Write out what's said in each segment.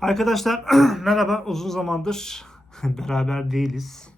Arkadaşlar merhaba. Uzun zamandır beraber değiliz.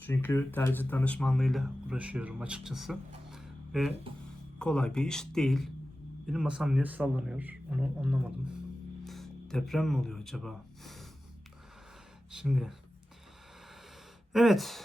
Çünkü tercih danışmanlığıyla uğraşıyorum açıkçası. Ve kolay bir iş değil. Benim masam niye sallanıyor? Onu anlamadım. Deprem mi oluyor acaba? Şimdi. Evet.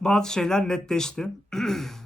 Bazı şeyler netleşti.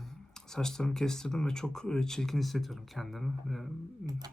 Saçlarımı kestirdim ve çok e, çirkin hissediyorum kendimi.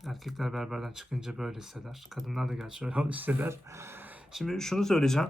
Erkekler berberden çıkınca böyle hisseder. Kadınlar da gerçi öyle hisseder. Şimdi şunu söyleyeceğim.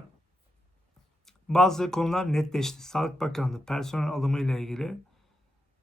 Bazı konular netleşti. Sağlık Bakanlığı personel alımı ile ilgili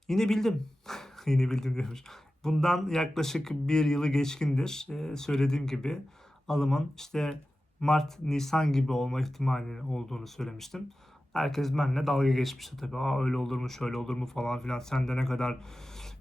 yine bildim. yine bildim diyormuş. Bundan yaklaşık bir yılı geçkindir. E, söylediğim gibi alımın işte Mart, Nisan gibi olma ihtimali olduğunu söylemiştim. Herkes benimle dalga geçmişti tabii. Aa öyle olur mu, şöyle olur mu falan filan. Sen de ne kadar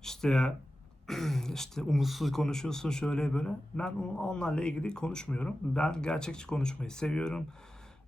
işte işte umutsuz konuşuyorsun şöyle böyle. Ben onlarla ilgili konuşmuyorum. Ben gerçekçi konuşmayı seviyorum.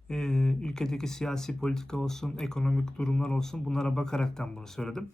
Ee, ülkedeki siyasi politika olsun, ekonomik durumlar olsun bunlara bakaraktan bunu söyledim.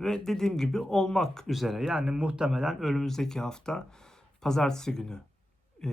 Ve dediğim gibi olmak üzere yani muhtemelen önümüzdeki hafta pazartesi günü e,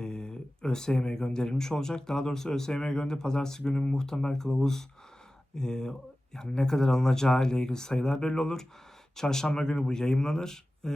ÖSYM'ye gönderilmiş olacak. Daha doğrusu ÖSYM'ye gönder pazartesi günü muhtemel kılavuz e, yani ne kadar alınacağı ile ilgili sayılar belli olur. Çarşamba günü bu yayımlanır. E,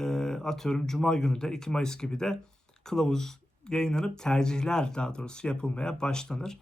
atıyorum Cuma günü de 2 Mayıs gibi de kılavuz yayınlanıp tercihler daha doğrusu yapılmaya başlanır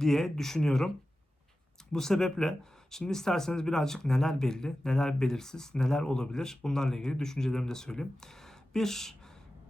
diye düşünüyorum. Bu sebeple şimdi isterseniz birazcık neler belli, neler belirsiz, neler olabilir bunlarla ilgili düşüncelerimi de söyleyeyim. Bir,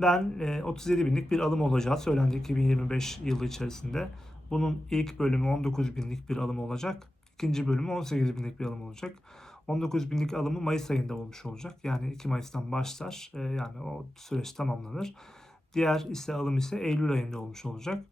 ben e, 37 binlik bir alım olacağı söylendi 2025 yılı içerisinde. Bunun ilk bölümü 19 binlik bir alım olacak. İkinci bölümü 18 binlik bir alım olacak. 19 binlik alımı Mayıs ayında olmuş olacak. Yani 2 Mayıs'tan başlar. E, yani o süreç tamamlanır. Diğer ise alım ise Eylül ayında olmuş olacak.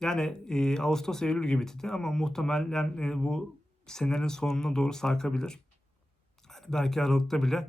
Yani e, Ağustos Eylül gibiydi ama muhtemelen e, bu senenin sonuna doğru sarkabilir. Yani belki Aralık'ta bile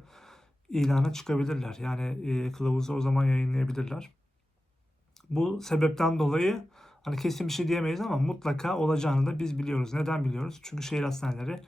ilana çıkabilirler. Yani e, kılavuzu o zaman yayınlayabilirler. Bu sebepten dolayı hani kesin bir şey diyemeyiz ama mutlaka olacağını da biz biliyoruz. Neden biliyoruz? Çünkü şehir hastaneleri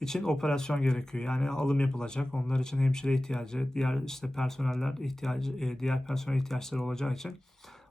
için operasyon gerekiyor. Yani alım yapılacak. Onlar için hemşire ihtiyacı, diğer işte personeller ihtiyacı, e, diğer personel ihtiyaçları olacağı için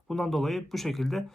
bundan dolayı bu şekilde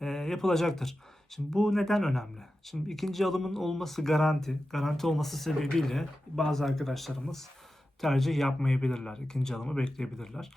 e, yapılacaktır. Şimdi bu neden önemli? Şimdi ikinci alımın olması garanti. Garanti olması sebebiyle bazı arkadaşlarımız tercih yapmayabilirler. İkinci alımı bekleyebilirler.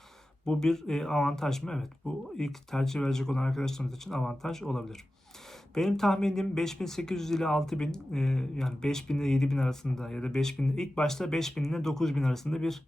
Bu bir e, avantaj mı? Evet. Bu ilk tercih verecek olan arkadaşlarımız için avantaj olabilir. Benim tahminim 5800 ile 6000 e, yani 5000 ile 7000 arasında ya da 5000 ilk başta 5000 ile 9000 arasında bir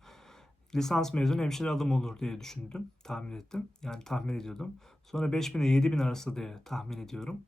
lisans mezunu hemşire alım olur diye düşündüm. Tahmin ettim. Yani tahmin ediyordum. Sonra 5000 ile 7000 arası diye tahmin ediyorum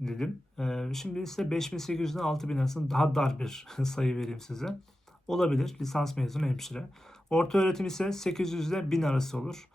dedim. Ee, şimdi ise 5800 ile 6000 arasında daha dar bir sayı vereyim size. Olabilir. Lisans mezunu hemşire. Orta öğretim ise 800 ile 1000 arası olur.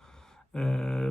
Ee,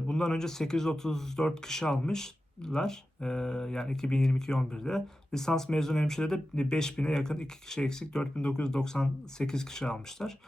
bundan önce 834 kişi almışlar. Ee, yani 2022-11'de. Lisans mezunu hemşire de 5000'e yakın 2 kişi eksik 4998 kişi almışlar.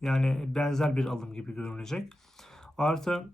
Yani benzer bir alım gibi görünecek. Artı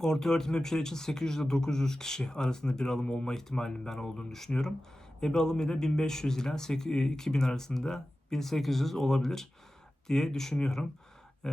orta öğretim hemşire için 800 ile 900 kişi arasında bir alım olma ihtimalinin ben olduğunu düşünüyorum. Ebe alımı da 1500 ile 2000 arasında 1800 olabilir diye düşünüyorum. Ee,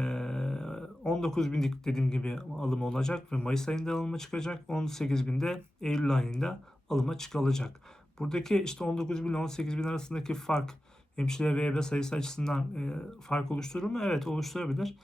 19 binlik dediğim gibi alımı olacak ve Mayıs ayında alıma çıkacak. 18 binde Eylül ayında alıma çıkılacak. Buradaki işte 19 bin ile 18 bin arasındaki fark hemşire ve ebe sayısı açısından e, fark oluşturur mu? Evet oluşturabilir.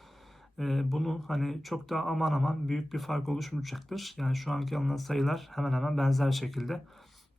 E, bunu hani çok da aman aman büyük bir fark oluşmayacaktır. Yani şu anki alınan sayılar hemen hemen benzer şekilde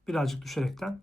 birazcık düşerekten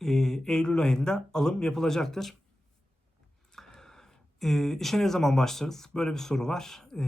e, Eylül ayında alım yapılacaktır. E, işe ne zaman başlarız? Böyle bir soru var. E,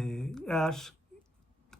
eğer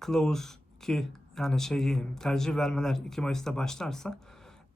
kılavuz ki yani şey tercih vermeler 2 Mayıs'ta başlarsa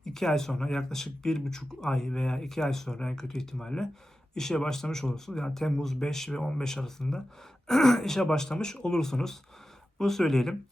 2 ay sonra yaklaşık 1,5 ay veya 2 ay sonra en kötü ihtimalle işe başlamış olursunuz. Yani Temmuz 5 ve 15 arasında işe başlamış olursunuz. Bunu söyleyelim.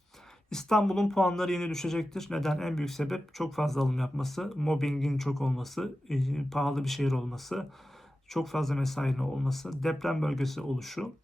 İstanbul'un puanları yine düşecektir. Neden? En büyük sebep çok fazla alım yapması, mobbingin çok olması, e, pahalı bir şehir olması, çok fazla mesainin olması, deprem bölgesi oluşu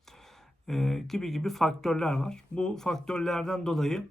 e, gibi gibi faktörler var. Bu faktörlerden dolayı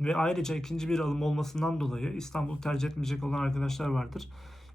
ve ayrıca ikinci bir alım olmasından dolayı İstanbul'u tercih etmeyecek olan arkadaşlar vardır.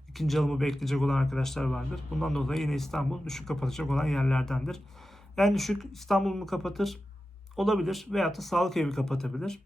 İkinci alımı bekleyecek olan arkadaşlar vardır. Bundan dolayı yine İstanbul düşük kapatacak olan yerlerdendir. En düşük İstanbul mu kapatır? Olabilir veyahut da sağlık evi kapatabilir.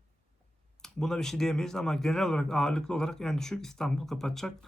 Buna bir şey diyemeyiz ama genel olarak ağırlıklı olarak en düşük İstanbul kapatacak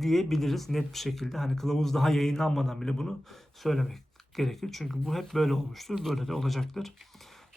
diyebiliriz net bir şekilde. Hani kılavuz daha yayınlanmadan bile bunu söylemek gerekir. Çünkü bu hep böyle olmuştur. Böyle de olacaktır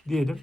diyelim.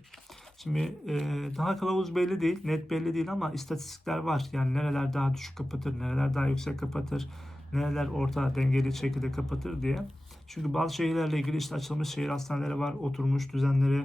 Şimdi e, daha kılavuz belli değil, net belli değil ama istatistikler var. Yani nereler daha düşük kapatır, nereler daha yüksek kapatır, nereler orta dengeli şekilde kapatır diye. Çünkü bazı şehirlerle ilgili işte açılmış şehir hastaneleri var, oturmuş düzenleri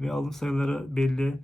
ve alım sayıları belli.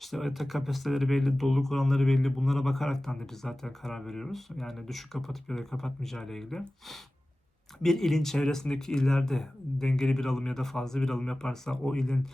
İşte yatak kapasiteleri belli, doluluk oranları belli. Bunlara bakaraktan da biz zaten karar veriyoruz. Yani düşük kapatıp ya da kapatmayacağı ile ilgili. Bir ilin çevresindeki illerde dengeli bir alım ya da fazla bir alım yaparsa o ilin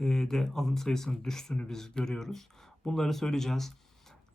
e, de alım sayısının düştüğünü biz görüyoruz. Bunları söyleyeceğiz.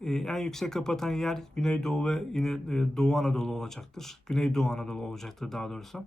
E, En yüksek kapatan yer Güneydoğu ve yine e, Doğu Anadolu olacaktır. Güneydoğu Anadolu olacaktır daha doğrusu.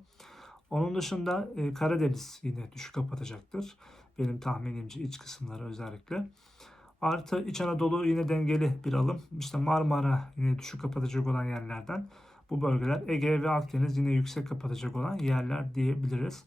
Onun dışında Karadeniz yine düşük kapatacaktır. Benim tahminimce iç kısımları özellikle. Artı İç Anadolu yine dengeli bir alım. İşte Marmara yine düşük kapatacak olan yerlerden. Bu bölgeler Ege ve Akdeniz yine yüksek kapatacak olan yerler diyebiliriz.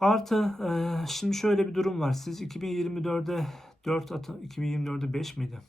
Artı e, şimdi şöyle bir durum var. Siz 2024'de 4 atı 2024'de 5 miydi?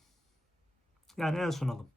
Yani en son alım.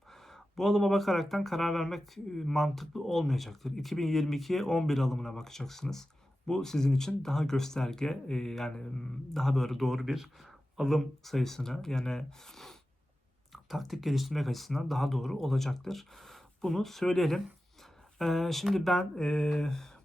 Bu alıma bakaraktan karar vermek e, mantıklı olmayacaktır. 2022'ye 11 alımına bakacaksınız. Bu sizin için daha gösterge e, yani daha böyle doğru bir alım sayısını yani taktik geliştirmek açısından daha doğru olacaktır. Bunu söyleyelim. Şimdi ben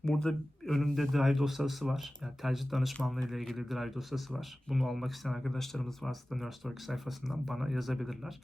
burada önümde drive dosyası var. Yani tercih danışmanlığı ile ilgili drive dosyası var. Bunu almak isteyen arkadaşlarımız varsa da Nurse Talk sayfasından bana yazabilirler.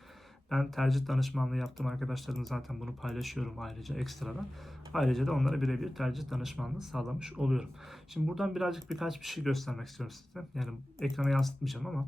Ben tercih danışmanlığı yaptığım arkadaşlarım zaten bunu paylaşıyorum ayrıca ekstradan. Ayrıca da onlara birebir tercih danışmanlığı sağlamış oluyorum. Şimdi buradan birazcık birkaç bir şey göstermek istiyorum size. Yani ekrana yansıtmayacağım ama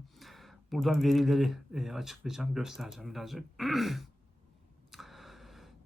buradan verileri e, açıklayacağım, göstereceğim birazcık.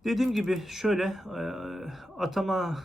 Dediğim gibi şöyle e, atama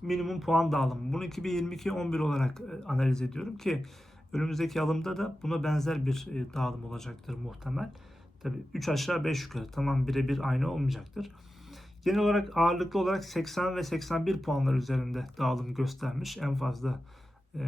minimum puan dağılımı. Bunu 2022 11 olarak e, analiz ediyorum ki önümüzdeki alımda da buna benzer bir dağılım olacaktır muhtemel. Tabii 3 aşağı 5 yukarı tamam birebir aynı olmayacaktır. Genel olarak ağırlıklı olarak 80 ve 81 puanlar üzerinde dağılım göstermiş. En fazla e,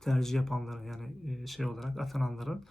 tercih yapanların yani e, şey olarak atananların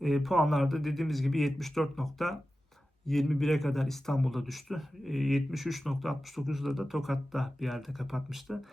e, puanlarda dediğimiz gibi 74.21'e kadar İstanbul'da düştü. E, 73.69'da da Tokat'ta bir yerde kapatmıştı.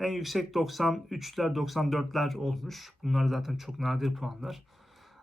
En yüksek 93'ler 94'ler olmuş. Bunlar zaten çok nadir puanlar.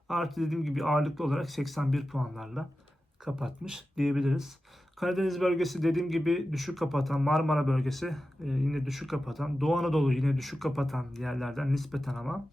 Artı dediğim gibi ağırlıklı olarak 81 puanlarla kapatmış diyebiliriz. Karadeniz bölgesi dediğim gibi düşük kapatan, Marmara bölgesi e, yine düşük kapatan, Doğu Anadolu yine düşük kapatan yerlerden nispeten ama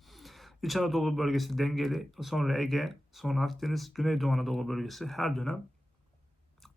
İç Anadolu bölgesi dengeli, sonra Ege, sonra Akdeniz, Güneydoğu Anadolu bölgesi her dönem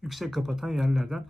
yüksek kapatan yerlerden.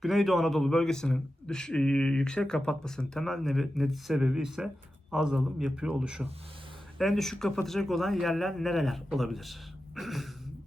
Güneydoğu Anadolu bölgesinin düş, e, yüksek kapatmasının temel ne- net sebebi ise az alım yapıyor oluşu. En düşük kapatacak olan yerler nereler olabilir?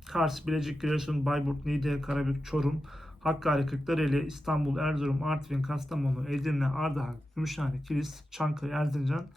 Kars, Bilecik, Giresun, Bayburt, Niğde, Karabük, Çorum, Hakkari, Kırklareli, İstanbul, Erzurum, Artvin, Kastamonu, Edirne, Ardahan, Gümüşhane, Kilis, Çankaya, Erzincan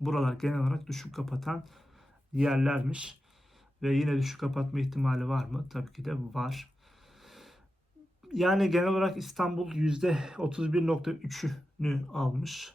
buralar genel olarak düşük kapatan yerlermiş. Ve yine düşük kapatma ihtimali var mı? Tabii ki de var. Yani genel olarak İstanbul %31.3'ünü almış.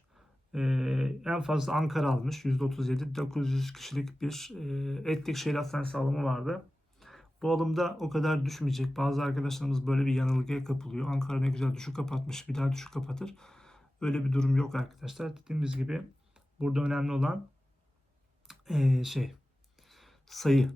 Ee, en fazla Ankara almış. %37. 900 kişilik bir e, etlik şehir hastanesi alımı vardı. Bu alımda o kadar düşmeyecek. Bazı arkadaşlarımız böyle bir yanılgıya kapılıyor. Ankara ne güzel düşük kapatmış. Bir daha düşük kapatır. Öyle bir durum yok arkadaşlar. Dediğimiz gibi burada önemli olan e, şey sayı.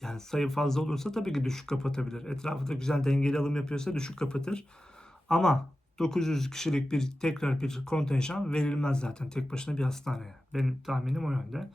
Yani sayı fazla olursa tabii ki düşük kapatabilir. Etrafında güzel dengeli alım yapıyorsa düşük kapatır. Ama 900 kişilik bir tekrar bir kontenjan verilmez zaten tek başına bir hastaneye. Benim tahminim o yönde.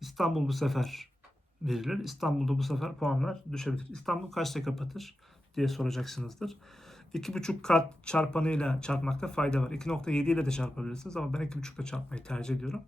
İstanbul bu sefer verilir. İstanbul'da bu sefer puanlar düşebilir. İstanbul kaçta kapatır diye soracaksınızdır. 2,5 kat çarpanıyla çarpmakta fayda var. 2.7 ile de çarpabilirsiniz ama ben 2,5 ile çarpmayı tercih ediyorum.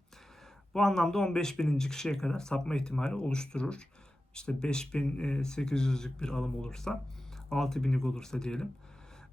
Bu anlamda 15 bininci kişiye kadar sapma ihtimali oluşturur. İşte 5800'lük bir alım olursa 6000'lik olursa diyelim.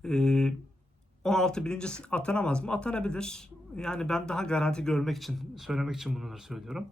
Ee, 16 bininci atanamaz mı? Atanabilir. Yani ben daha garanti görmek için, söylemek için bunları söylüyorum.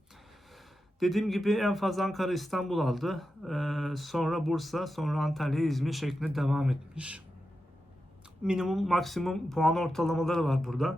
Dediğim gibi en fazla Ankara, İstanbul aldı. Ee, sonra Bursa, sonra Antalya, İzmir şeklinde devam etmiş. Minimum, maksimum puan ortalamaları var burada.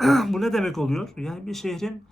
Bu ne demek oluyor? Yani bir şehrin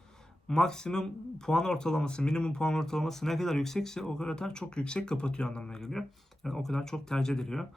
maksimum puan ortalaması, minimum puan ortalaması ne kadar yüksekse o kadar çok yüksek kapatıyor anlamına geliyor. Yani o kadar çok tercih ediliyor.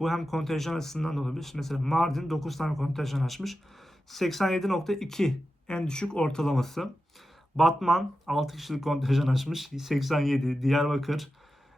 Bu hem kontenjan açısından da olabilir. Mesela Mardin 9 tane kontenjan açmış. 87.2 en düşük ortalaması. Batman 6 kişilik kontenjan açmış. 87. Diyarbakır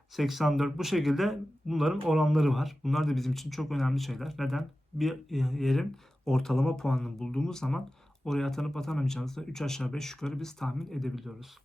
84. Bu şekilde bunların oranları var. Bunlar da bizim için çok önemli şeyler. Neden? Bir yerin ortalama puanını bulduğumuz zaman oraya atanıp atanamayacağımızda 3 aşağı 5 yukarı biz tahmin edebiliyoruz.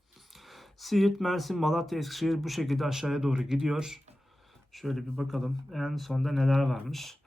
Siirt, Mersin, Malatya, Eskişehir bu şekilde aşağıya doğru gidiyor. Şöyle bir bakalım en sonda neler varmış.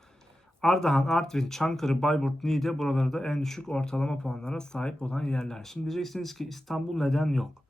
Ardahan, Artvin, Çankırı, Bayburt, Niğde buralarda en düşük ortalama puanlara sahip olan yerler. Şimdi diyeceksiniz ki İstanbul neden yok?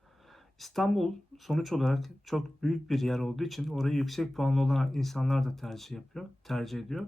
İstanbul sonuç olarak çok büyük bir yer olduğu için orayı yüksek puanlı olan insanlar da tercih yapıyor, tercih ediyor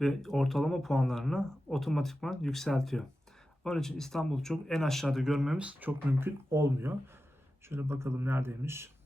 ve ortalama puanlarını otomatikman yükseltiyor. Onun için İstanbul'u çok en aşağıda görmemiz çok mümkün olmuyor. Şöyle bakalım neredeymiş.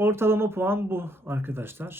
Ortalama puan bu arkadaşlar.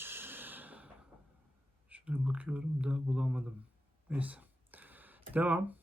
Şöyle bakıyorum da bulamadım. Neyse. Devam.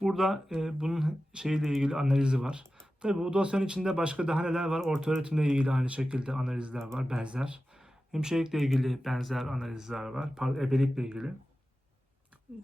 Burada e, bunun şeyle ilgili analizi var. Tabii bu dosyanın içinde başka daha neler var? Orta öğretimle ilgili aynı şekilde analizler var, benzer. Hemşirelikle ilgili benzer analizler var. Ebelikle ilgili.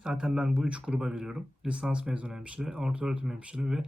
Zaten ben bu üç gruba veriyorum. Lisans mezunu hemşire, orta öğretim hemşire ve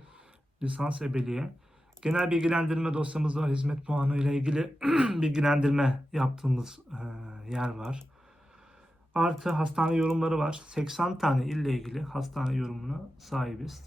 lisans ebeliğe. Genel bilgilendirme dosyamız var. Hizmet puanı ile ilgili bilgilendirme yaptığımız e, yer var. Artı hastane yorumları var. 80 tane ille ilgili hastane yorumuna sahibiz.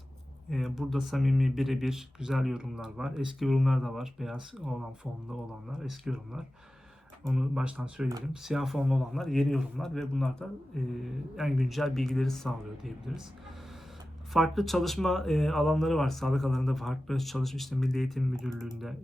E, burada samimi birebir güzel yorumlar var. Eski yorumlar da var. Beyaz olan fonlu olanlar eski yorumlar. Onu baştan söyleyelim. Siyah fonlu olanlar yeni yorumlar ve bunlar da e, en güncel bilgileri sağlıyor diyebiliriz. Farklı çalışma e, alanları var. Sağlık alanında farklı çalışma işte Milli Eğitim Müdürlüğü'nde,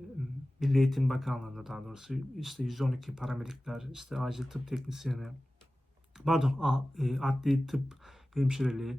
Milli Eğitim Bakanlığı'nda daha doğrusu işte 112 paramedikler, işte acil tıp teknisyeni, pardon a, e, adli tıp hemşireliği,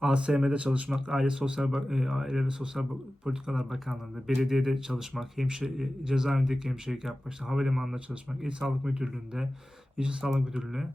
ASM'de çalışmak, Aile Sosyal e, Aile ve Sosyal Politikalar Bakanlığı'nda, belediyede çalışmak, hemşire, cezaevindeki hemşirelik yapmak, işte havalimanında çalışmak, İl Sağlık Müdürlüğü'nde, İşçi Sağlık Müdürlüğü,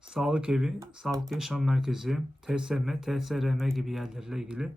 Sağlık Evi, Sağlık Yaşam Merkezi, TSM, TSRM gibi yerlerle ilgili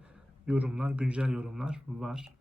yorumlar, güncel yorumlar var.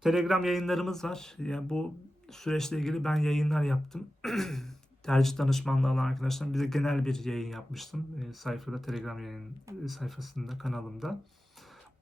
Telegram yayınlarımız var. Yani bu süreçle ilgili ben yayınlar yaptım. tercih danışmanlığı alan arkadaşlar bize genel bir yayın yapmıştım. E, sayfada Telegram yayın e, sayfasında kanalımda.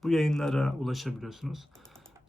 Bu yayınlara ulaşabiliyorsunuz.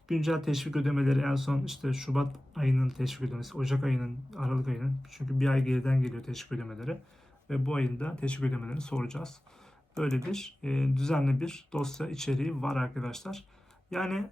Güncel teşvik ödemeleri en son işte Şubat ayının teşvik ödemesi, Ocak ayının, Aralık ayının. Çünkü bir ay geriden geliyor teşvik ödemeleri. Ve bu ayın da teşvik ödemelerini soracağız. Böyle bir e, düzenli bir dosya içeriği var arkadaşlar. Yani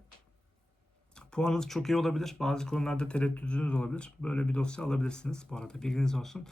Puanınız çok iyi olabilir. Bazı konularda tereddütünüz olabilir. Böyle bir dosya alabilirsiniz. Bu arada bilginiz olsun.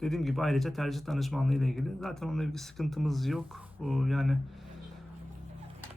Dediğim gibi ayrıca tercih danışmanlığı ile ilgili zaten onunla bir sıkıntımız yok. Yani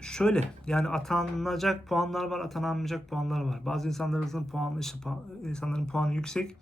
şöyle yani atanacak puanlar var, atanamayacak puanlar var. Bazı insanların puanı işte insanların puanı yüksek.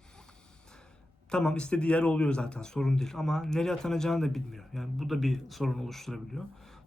Tamam istediği yer oluyor zaten sorun değil ama nereye atanacağını da bilmiyor. Yani bu da bir sorun oluşturabiliyor.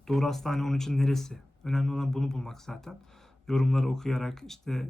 Doğru hastane onun için neresi? Önemli olan bunu bulmak zaten yorumları okuyarak işte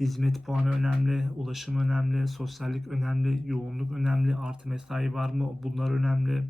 hizmet puanı önemli, ulaşım önemli, sosyallik önemli, yoğunluk önemli, artı mesai var mı bunlar önemli.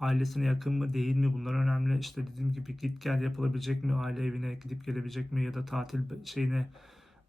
Ailesine yakın mı değil mi bunlar önemli. İşte dediğim gibi git gel yapılabilecek mi aile evine gidip gelebilecek mi ya da tatil şeyine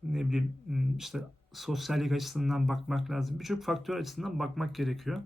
ne bileyim hmm, işte sosyallik açısından bakmak lazım. Birçok faktör açısından bakmak gerekiyor.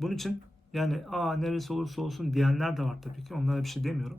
Bunun için yani aa neresi olursa olsun diyenler de var tabii ki. Onlara bir şey demiyorum.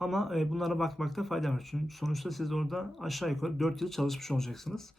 Ama e, bunlara bakmakta fayda var. Çünkü sonuçta siz orada aşağı yukarı 4 yıl çalışmış olacaksınız.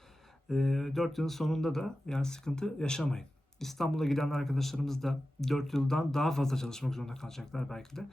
E, 4 yılın sonunda da yani sıkıntı yaşamayın. İstanbul'a giden arkadaşlarımız da 4 yıldan daha fazla çalışmak zorunda kalacaklar belki de.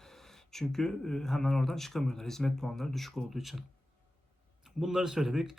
Çünkü e, hemen oradan çıkamıyorlar. Hizmet puanları düşük olduğu için. Bunları söyledik.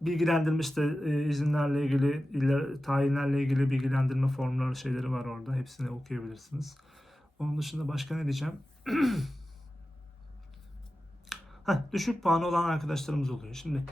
Bilgilendirme işte izinlerle ilgili, iller, tayinlerle ilgili bilgilendirme formları şeyleri var orada. Hepsini okuyabilirsiniz. Onun dışında başka ne diyeceğim? Heh, düşük puanı olan arkadaşlarımız oluyor. Şimdi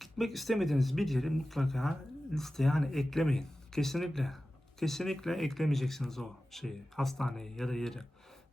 gitmek istemediğiniz bir yeri mutlaka listeye hani eklemeyin. Kesinlikle kesinlikle eklemeyeceksiniz o şeyi, hastaneyi ya da yeri.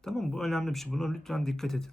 Tamam mı? Bu önemli bir şey. Buna lütfen dikkat edin.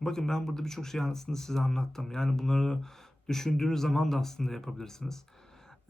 Bakın ben burada birçok şey aslında size anlattım. Yani bunları düşündüğünüz zaman da aslında yapabilirsiniz.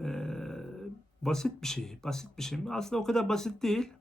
Ee, basit bir şey. Basit bir şey? Aslında o kadar basit değil.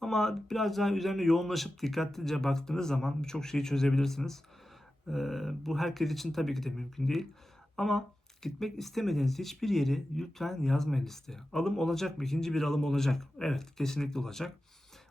Ama biraz daha üzerine yoğunlaşıp dikkatlice baktığınız zaman birçok şeyi çözebilirsiniz. Ee, bu herkes için tabii ki de mümkün değil. Ama gitmek istemediğiniz hiçbir yeri lütfen yazmayın listeye. Alım olacak mı? İkinci bir alım olacak. Evet kesinlikle olacak.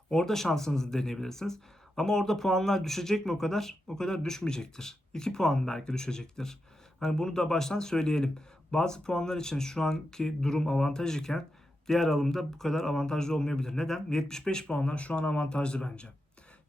Orada şansınızı deneyebilirsiniz. Ama orada puanlar düşecek mi o kadar? O kadar düşmeyecektir. 2 puan belki düşecektir. Hani bunu da baştan söyleyelim. Bazı puanlar için şu anki durum avantaj iken diğer alımda bu kadar avantajlı olmayabilir. Neden? 75 puanlar şu an avantajlı bence.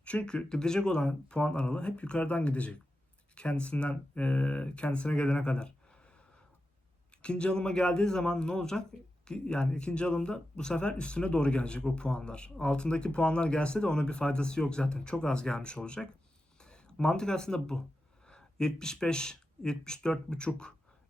Çünkü gidecek olan puan aralığı hep yukarıdan gidecek. Kendisinden e, kendisine gelene kadar. İkinci alıma geldiği zaman ne olacak? Yani ikinci alımda bu sefer üstüne doğru gelecek o puanlar. Altındaki puanlar gelse de ona bir faydası yok zaten. Çok az gelmiş olacak. Mantık aslında bu. 75, 74,5,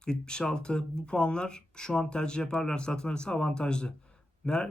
76 bu puanlar şu an tercih yaparlar satın alırsa avantajlı.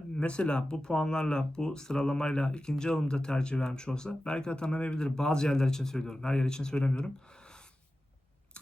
Mesela bu puanlarla bu sıralamayla ikinci alımda tercih vermiş olsa belki atanamayabilir. Bazı yerler için söylüyorum. Her yer için söylemiyorum.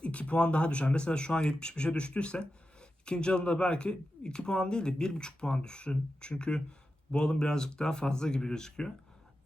2 puan daha düşer. Mesela şu an 75'e düştüyse ikinci alımda belki 2 puan değil de 1,5 puan düşsün. Çünkü bu alım birazcık daha fazla gibi gözüküyor.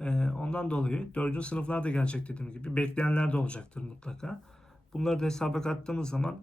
Ee, ondan dolayı 4. sınıflar da gelecek dediğim gibi. Bekleyenler de olacaktır mutlaka. Bunları da hesaba kattığımız zaman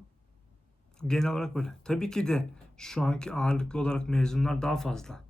genel olarak böyle. Tabii ki de şu anki ağırlıklı olarak mezunlar daha fazla.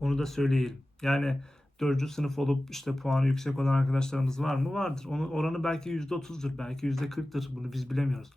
Onu da söyleyelim. Yani 4. sınıf olup işte puanı yüksek olan arkadaşlarımız var mı? Vardır. Onun oranı belki %30'dur, belki %40'tır. Bunu biz bilemiyoruz.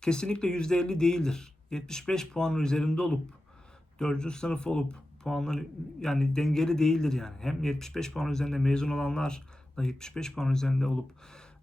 Kesinlikle %50 değildir. 75 puanın üzerinde olup 4. sınıf olup puanları yani dengeli değildir yani. Hem 75 puan üzerinde mezun olanlar da 75 puan üzerinde olup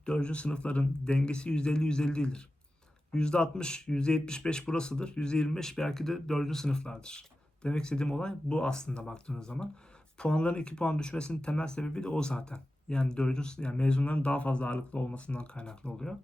4. sınıfların dengesi %50 %50 değildir. %60, %75 burasıdır. %25 belki de 4. sınıflardır. Demek istediğim olay bu aslında baktığınız zaman. Puanların 2 puan düşmesinin temel sebebi de o zaten. Yani 4. yani mezunların daha fazla ağırlıklı olmasından kaynaklı oluyor.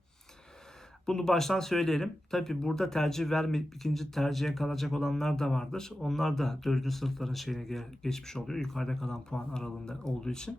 Bunu baştan söyleyelim. Tabi burada tercih vermeyip ikinci tercihe kalacak olanlar da vardır. Onlar da 4. sınıfların şeyine ge- geçmiş oluyor. Yukarıda kalan puan aralığında olduğu için.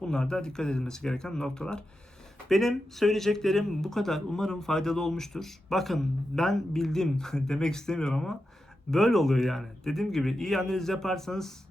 Bunlar da dikkat edilmesi gereken noktalar. Benim söyleyeceklerim bu kadar. Umarım faydalı olmuştur. Bakın ben bildim demek istemiyorum ama böyle oluyor yani. Dediğim gibi iyi analiz yaparsanız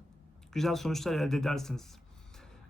güzel sonuçlar elde edersiniz.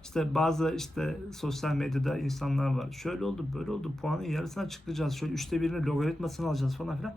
İşte bazı işte sosyal medyada insanlar var. Şöyle oldu, böyle oldu. Puanın yarısını açıklayacağız. Şöyle üçte birini logaritmasını alacağız falan filan.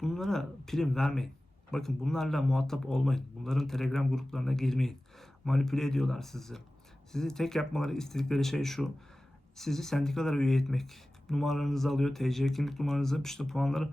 Bunlara prim vermeyin. Bakın bunlarla muhatap olmayın. Bunların telegram gruplarına girmeyin. Manipüle ediyorlar sizi. Sizi tek yapmaları istedikleri şey şu. Sizi sendikalara üye etmek. Numaralarınızı alıyor. TC kimlik numaranızı, işte puanları.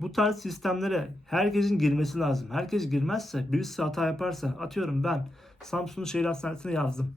Bu tarz sistemlere herkesin girmesi lazım. Herkes girmezse, birisi hata yaparsa, atıyorum ben Samsun Şehir Hastanesi'ne yazdım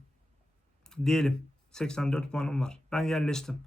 diyelim 84 puanım var. Ben yerleştim.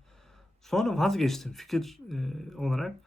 Sonra vazgeçtim fikir e, olarak.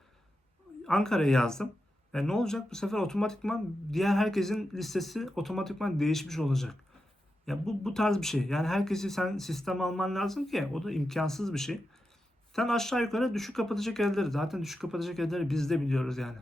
Ankara'ya yazdım. E ne olacak? Bu sefer otomatikman diğer herkesin listesi otomatikman değişmiş olacak. Ya bu bu tarz bir şey. Yani herkesi sen sistem alman lazım ki o da imkansız bir şey. Sen aşağı yukarı düşük kapatacak elleri. Zaten düşük kapatacak elleri biz de biliyoruz yani.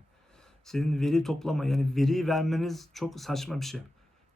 Senin veri toplama yani veriyi vermeniz çok saçma bir şey.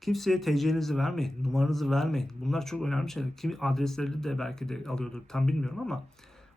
Kimseye TC'nizi vermeyin, numaranızı vermeyin. Bunlar çok önemli şeyler. Kimi adresleri de belki de alıyordur tam bilmiyorum ama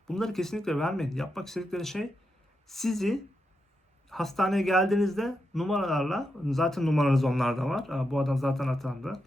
bunları kesinlikle vermeyin. Yapmak istedikleri şey sizi hastaneye geldiğinizde numaralarla zaten numaranız onlarda var. Bu adam zaten atandı.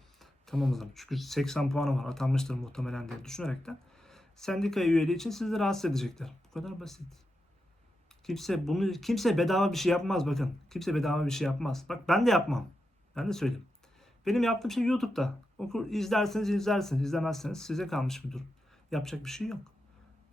Tamam o zaman. Çünkü 80 puanı var. Atanmıştır muhtemelen diye düşünerekten. Sendika üyeliği için sizi rahatsız edecekler. Bu kadar basit. Kimse bunu kimse bedava bir şey yapmaz bakın. Kimse bedava bir şey yapmaz. Bak ben de yapmam. Ben de söyleyeyim. Benim yaptığım şey YouTube'da. Okur, izlerseniz izlersiniz, izlemezseniz size kalmış bir durum. Yapacak bir şey yok.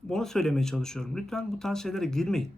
Bunu söylemeye çalışıyorum. Lütfen bu tarz şeylere girmeyin.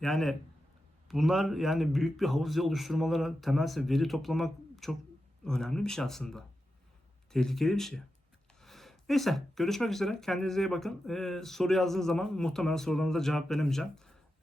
Yani bunlar yani büyük bir havuz oluşturmalara temel sebep veri toplamak çok önemli bir şey aslında. Tehlikeli bir şey. Neyse görüşmek üzere. Kendinize iyi bakın. Ee, soru yazdığınız zaman muhtemelen sorularınıza cevap veremeyeceğim.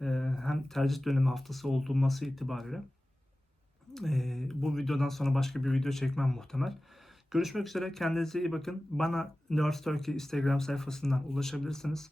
Ee, hem tercih dönemi haftası olduğuması itibariyle. Ee, bu videodan sonra başka bir video çekmem muhtemel. Görüşmek üzere. Kendinize iyi bakın. Bana Nurse Turkey Instagram sayfasından ulaşabilirsiniz.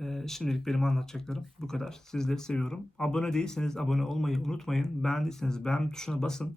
Ee, şimdilik benim anlatacaklarım bu kadar. Sizleri seviyorum. Abone değilseniz abone olmayı unutmayın. Beğendiyseniz beğen tuşuna basın.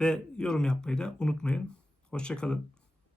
Ve yorum yapmayı da unutmayın. Hoşçakalın.